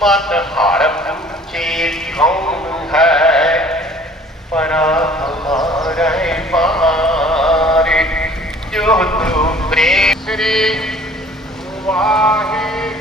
ਮਨ ਹਰਮ ਪੁੱਛੇ ਹੈ। ਪਰਾ ਹਮਾਰੇ ਪਾਰੇ ਜੋ ਤੂੰ ਪ੍ਰੇਮ ਸ੍ਰੀ ਵਾਹਿਗੁਰੂ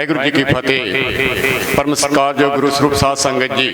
ਵਾਹਿਗੁਰੂ ਜੀ ਕੀ ਫਤਿਹ। ਪਰਮ ਸਤਿਕਾਰਯੋਗ ਗੁਰੂ ਸਰੂਪ ਸਾਧ ਸੰਗਤ ਜੀ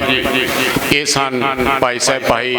ਇਹ ਸਨ ਭਾਈ ਸਾਹਿਬ ਭਾਈ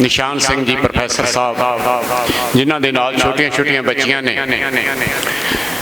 ਨਿਸ਼ਾਨ ਸਿੰਘ ਜੀ ਪ੍ਰੋਫੈਸਰ ਸਾਹਿਬ ਜਿਨ੍ਹਾਂ ਦੇ ਨਾਲ ਛੋਟੀਆਂ-ਛੋਟੀਆਂ ਬੱਚੀਆਂ ਨੇ।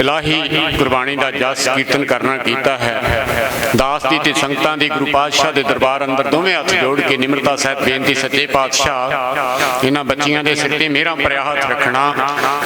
ਇਲਾਹੀ ਗੁਰਬਾਣੀ ਦਾ ਜਸ ਕੀਰਤਨ ਕਰਨਾ ਕੀਤਾ ਹੈ। ਦਾਸ ਦੀ ਤੇ ਸੰਗਤਾਂ ਦੀ ਗੁਰੂ ਪਾਤਸ਼ਾਹ ਦੇ ਦਰਬਾਰ ਅੰਦਰ ਦੋਵੇਂ ਹੱਥ ਜੋੜ ਕੇ ਨਿਮਰਤਾ ਸਾਹਿਬ ਬੇਨਤੀ ਸੱਚੇ ਪਾਤਸ਼ਾਹ, ਇਹਨਾਂ ਬੱਚੀਆਂ ਦੇ ਸਿਰ ਤੇ ਮੇਰਾ ਭਰਿਆ ਰੱਖਣਾ,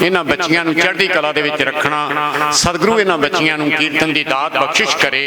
ਇਹਨਾਂ ਬੱਚੀਆਂ ਨੂੰ ਚੜ੍ਹਦੀ ਕਲਾ ਦੇ ਵਿੱਚ ਰੱਖਣਾ, ਸਤਿਗੁਰੂ ਇਹਨਾਂ ਬੱਚੀਆਂ ਨੂੰ ਕੀਰਤਨ ਦੀ ਦਾਤ ਬਖਸ਼ਿਸ਼ ਕਰੇ,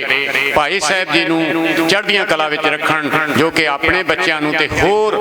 ਭਾਈ ਸਾਹਿਬ ਜੀ ਨੂੰ ਚੜ੍ਹਦੀਆਂ ਕਲਾ ਵਿੱਚ ਰੱਖਣ ਜੋ ਕਿ ਆਪਣੇ ਬੱਚਿਆਂ ਨੂੰ ਤੇ ਹੋਰ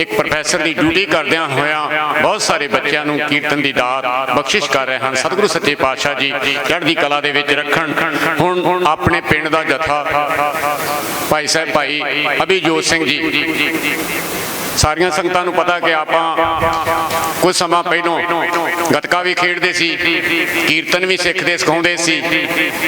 ਇੱਕ ਪ੍ਰੋਫੈਸਰ ਦੀ ਡਿਊਟੀ ਕਰਦਿਆਂ ਹੋਇਆਂ ਬਹੁਤ ਸਾਰੇ ਬੱਚਿਆਂ ਨੂੰ ਕੀਰਤਨ ਦੀ ਦਾਤ ਬਖਸ਼ਿਸ਼ ਕਰ ਰਹੇ ਹਨ। ਸਤਿਗੁਰੂ ਸੱਚੇ ਪਾਤਸ਼ਾਹ ਜੀ, ਚੜ੍ਹਦੀ ਕਲਾ ਦੇ ਵਿੱਚ ਰੱਖਣ। ਹੁਣ ਹੁਣ ਆਪਣੇ ਪਿੰਡ ਦਾ ਜਥਾ। ਭਾਈ ਸਾਹਿਬ, ਭਾਈ ਅਭਿਜੋਤ ਸਿੰਘ ਜੀ। ਸਾਰੀਆਂ ਸੰਗਤਾਂ ਨੂੰ ਪਤਾ ਕਿ ਆਪਾਂ ਕੁਝ ਸਮਾਂ ਪਹਿਲਾਂ ਗਤਕਾ ਵੀ ਖੇਡਦੇ ਸੀ, ਕੀਰਤਨ ਵੀ ਸਿੱਖਦੇ, ਸਿਖਾਉਂਦੇ ਸੀ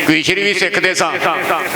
ਕਵੀਸ਼ਰੀ ਵੀ ਸਿੱਖਦੇ ਸਾਂ,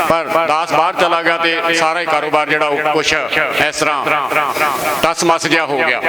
ਪਰ ਦਾਸ ਬਾਹਰ ਚਲਾ ਗਿਆ ਤੇ ਸਾਰਾ ਹੀ ਕਾਰੋਬਾਰ ਜਿਹੜਾ ਉਹ ਕੁਛ ਇਸ ਤਰ੍ਹਾਂ ਟਸ ਮਸ ਜਿਹਾ ਹੋ ਗਿਆ।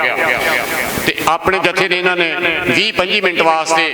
ਤੇ ਆਪਣੇ ਜਥੇ ਦੇ ਇਹਨਾਂ ਨੇ 20 25 ਮਿੰਟ ਵਾਸਤੇ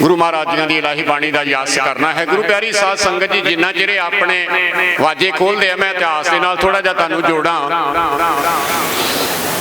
ਗੁਰੂ ਮਹਾਰਾਜ ਜੀਆਂ ਦੀ ਇਲਾਹੀ ਬਾਣੀ ਦਾ ਯਾਸ ਕਰਨਾ ਹੈ। ਗੁਰੂ ਪਿਆਰੀ ਸਾਧ ਸੰਗਤ ਜੀ, ਜਿੰਨਾ ਚਿਰ ਆਪਣੇ ਵਾਜੇ ਖੋਲਦੇ ਆ, ਮੈਂ ਇਤਿਹਾਸ ਦੇ ਨਾਲ ਥੋੜਾ ਜਿਹਾ ਤੁਹਾਨੂੰ ਜੋੜਾਂ।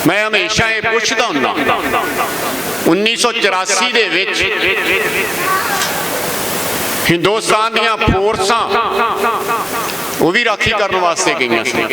ਮੈਂ ਹਮੇਸ਼ਾ ਇਹ ਪੁੱਛਦਾ ਹੁੰਦਾ। 1984 ਦੇ ਵਿੱਚ ਹਿੰਦੁਸਤਾਨ ਦੀਆਂ ਫੋਰਸਾਂ ਉਹ ਵੀ ਰਾਖੀ ਕਰਨ ਵਾਸਤੇ ਗਈਆਂ ਸੀ।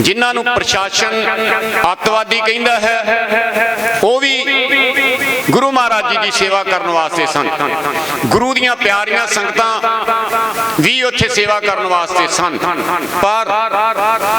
ਜਿਨ੍ਹਾਂ ਨੂੰ ਪ੍ਰਸ਼ਾਸਨ ਅੱਤਵਾਦੀ ਕਹਿੰਦਾ ਹੈ, ਉਹ ਵੀ ਗੁਰੂ ਮਹਾਰਾਜ ਜੀ ਦੀ ਸੇਵਾ ਕਰਨ ਵਾਸਤੇ ਸਨ। ਗੁਰੂ ਦੀਆਂ ਪਿਆਰੀਆਂ ਸੰਗਤਾਂ ਵੀ ਉੱਥੇ ਸੇਵਾ ਕਰਨ ਵਾਸਤੇ ਸਨ। ਪਰ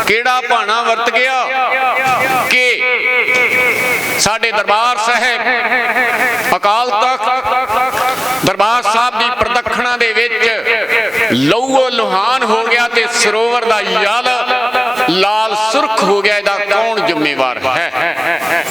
ਕਿਹੜਾ ਭਾਣਾ ਵਰਤ ਗਿਆ ਕਿ ਸਾਡੇ ਦਰਬਾਰ ਸਾਹਿਬ ਅਕਾਲ ਤਖਤ ਦਰਬਾਰ ਸਾਹਿਬ ਦੀ ਪ੍ਰਦਖਣਾ ਦੇ ਵਿੱਚ ਲਹੂ ਲੁਹਾਨ ਹੋ ਗਿਆ ਤੇ ਸਰੋਵਰ ਦਾ ਯਲ ਲਾਲ ਸੁਰਖ ਹੋ ਗਿਆ। ਇਹਦਾ ਕੌਣ ਜ਼ਿੰਮੇਵਾਰ ਹੈ?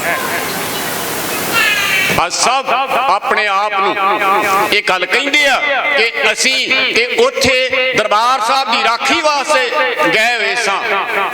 ਆ ਸਭ ਆਪਣੇ ਆਪ ਨੂੰ। ਇਹ ਗੱਲ ਕਹਿੰਦੇ ਆ ਕਿ ਅਸੀਂ ਤੇ ਉੱਥੇ ਦਰਬਾਰ ਸਾਹਿਬ ਦੀ ਰਾਖੀ ਵਾਸਤੇ ਗਏ ਹੋਏ ਸਾਂ।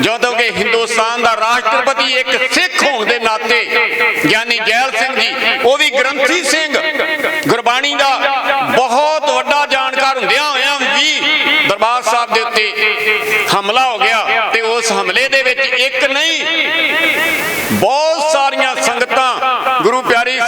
ਜਦੋਂ ਕਿ ਹਿੰਦੁਸਤਾਨ ਦਾ ਰਾਸ਼ਟਰਪਤੀ ਇੱਕ ਸਿੱਖ ਹੋਣ ਦੇ ਨਾਤੇ ਗਿਆਨੀ ਜੈਲ ਸਿੰਘ ਜੀ, ਉਹ ਵੀ ਗ੍ਰੰਥੀ ਸਿੰਘ, ਗੁਰਬਾਣੀ ਦਾ ਬਹੁਤ ਵੱਡਾ ਜਾਣਕਾਰ ਹੁੰਦਿਆਂ ਹੋਇਆਂ ਵੀ ਦਰਬਾਰ ਸਾਹਿਬ ਦੇ ਉੱਤੇ ਹਮਲਾ ਹੋ ਗਿਆ ਤੇ ਉਸ ਹਮਲੇ ਦੇ ਵਿੱਚ ਇੱਕ ਨਹੀਂ, ਬਹੁਤ ਸਾਰੀਆਂ ਸੰਗਤਾਂ ਗੁਰੂ ਪਿਆਰੀ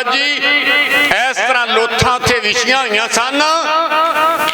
ਸਾਧ ਜੀ ਇਸ ਤਰ੍ਹਾਂ ਲੋਥਾਂ ਉੱਥੇ ਵਿਛੀਆਂ ਹੋਈਆਂ ਸਨ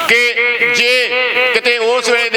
ਕਿ ਜੇ ਕਿਤੇ ਉਸ ਵੇਲੇ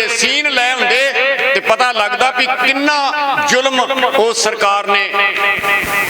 ਪਤਾ ਲੱਗਦਾ ਵੀ ਕਿੰਨਾ ਜ਼ੁਲਮ ਉਸ ਸਰਕਾਰ ਨੇ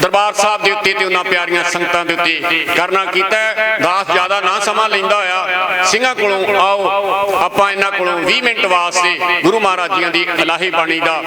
ਦਰਬਾਰ ਸਾਹਿਬ ਦੇ ਉੱਤੇ ਤੇ ਉਹਨਾਂ ਪਿਆਰੀਆਂ ਸੰਗਤਾਂ ਦੇ ਉੱਤੇ ਕਰਨਾ ਕੀਤਾ ਦਾਸ ਜ਼ਿਆਦਾ ਨਾ ਸਮਾਂ ਲੈਂਦਾ ਹੋਇਆ। ਸਿੰਘਾਂ ਕੋਲੋਂ ਆਓ, ਆਪਾਂ ਇਹਨਾਂ ਕੋਲੋਂ 20 ਮਿੰਟ ਵਾਸਤੇ ਗੁਰੂ ਮਹਾਰਾਜ ਜੀਆਂ ਦੀ ਇਲਾਹੀ ਬਾਣੀ ਦਾ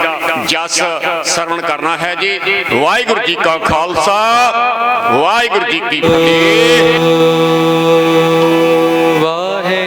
ਜਸ ਸਰਵਣ ਕਰਨਾ ਹੈ ਜੀ। ਵਾਹਿਗੁਰੂ ਜੀ ਕਾ ਖਾਲਸਾ, ਵਾਹਿਗੁਰੂ ਜੀ ਕੀ ਫਤਿਹ। ਵਾਹੇ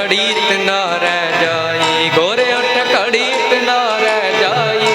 ਘੜੀ ਤਨਾ ਰਹਿ ਜਾਈ। ਗੋਰੇ ਉੱਠ ਘੜੀ ਤਨਾ ਰਹਿ ਜਾਈ।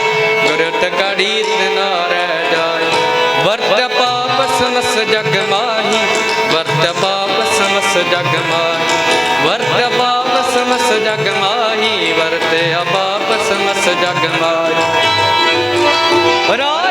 ਗੋਰੇ ਉੱਠ ਘੜੀ ਤਨਾ ਰਹਿ ਜਾਈ। ਵਰਤ ਪਾਪ ਸਮਸ ਜਗ ਮਾਹੀ। ਵਰਤ ਪਾਪ ਸਮਸ ਜਗ ਮਾਹੀ। ਵਰਤ ਪਾਪ ਸਮਸ ਜਗ ਮਾਹੀ। ਵਰਤ ਪਾਪ ਸਮਸ ਜਗ ਮਾਹੀ। ਰਾਮ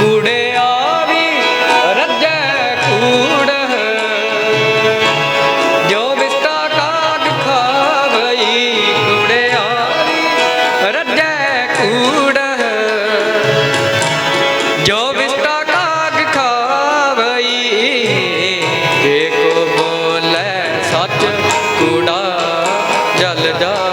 pude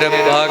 ਕਿਰਪਾ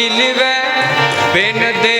मिलवे बिन दे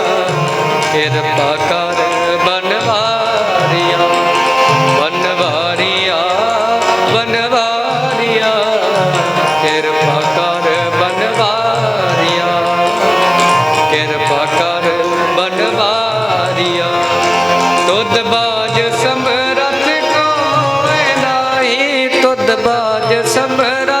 ਨਾਹੀ ਸਮਰਾ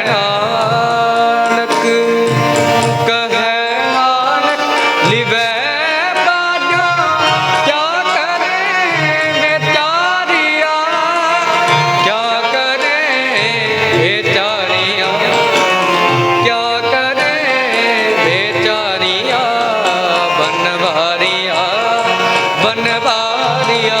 ਪਿਆਰੀਆ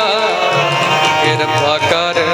ਕਿਰਪਾ ਕਰ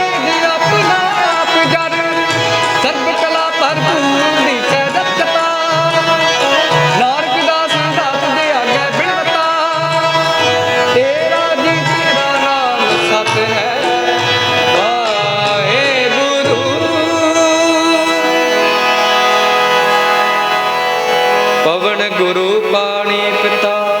ਗੁਰੂ ਪਾਣੀ ਪਿਤਾ,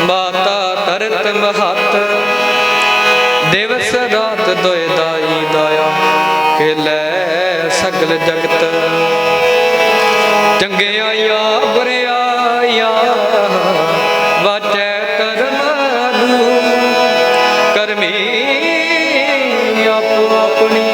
ਮਾਤਾ ਤਰਤ ਮਹਤ। ਦਿਵਸ ਰਾਤ ਦੋਇ ਦਾਈ ਦਾਇਆ, ਕਿ ਲੈ ਸਗਲ ਜਗਤ। ਚੰਗਿਆਈਆਂ ਬਰਿਆਈਆਂ ਵਾਚੈ ਕਰਮ ਨੂੰ ਕਰਮੀ ਆਪੋ ਆਪਣੀ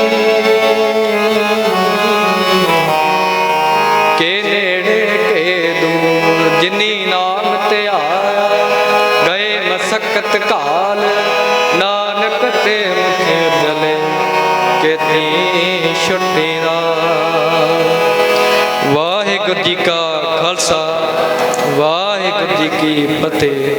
di Battè